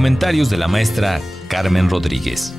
comentarios de la maestra Carmen Rodríguez.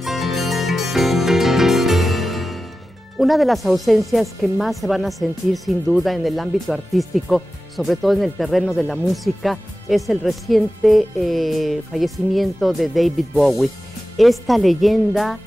Una de las ausencias que más se van a sentir sin duda en el ámbito artístico, sobre todo en el terreno de la música, es el reciente eh, fallecimiento de David Bowie. Esta leyenda,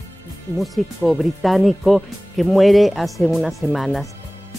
músico británico que muere hace unas semanas,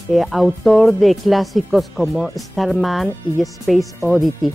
eh, autor de clásicos como Starman y Space Oddity.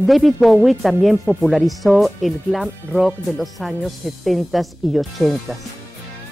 David Bowie también popularizó el glam rock de los años 70 y 80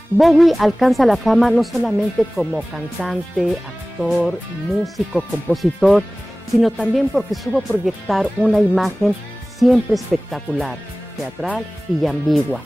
Bowie alcanza la fama no solamente como cantante, actor, músico, compositor, sino también porque supo proyectar una imagen siempre espectacular, teatral y ambigua.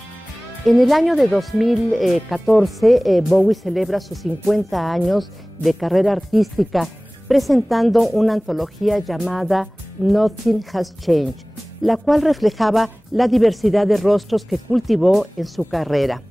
En el año de 2014, eh, Bowie celebra sus 50 años de carrera artística presentando una antología llamada Nothing Has Changed, la cual reflejaba la diversidad de rostros que cultivó en su carrera.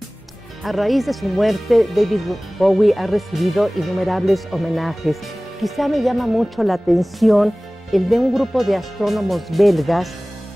A raíz de su muerte, David Bowie ha recibido innumerables homenajes. Quizá me llama mucho la atención el de un grupo de astrónomos belgas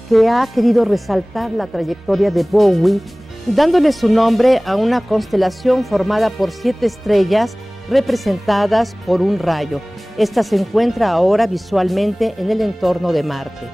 que ha querido resaltar la trayectoria de Bowie, dándole su nombre a una constelación formada por siete estrellas representadas por un rayo. Esta se encuentra ahora visualmente en el entorno de Marte.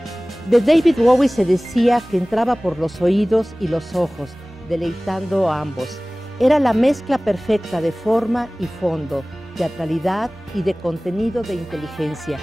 De David Bowie se decía que entraba por los oídos y los ojos, deleitando a ambos. Era la mezcla perfecta de forma y fondo, teatralidad y de contenido de inteligencia.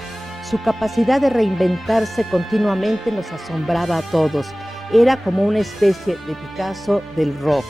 Su capacidad de reinventarse continuamente nos asombraba a todos. Era como una especie de Picasso del rock.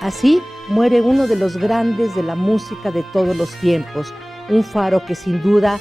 Así muere uno de los grandes de la música de todos los tiempos, un faro que sin duda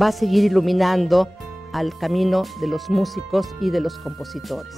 va a seguir iluminando al camino de los músicos y de los compositores.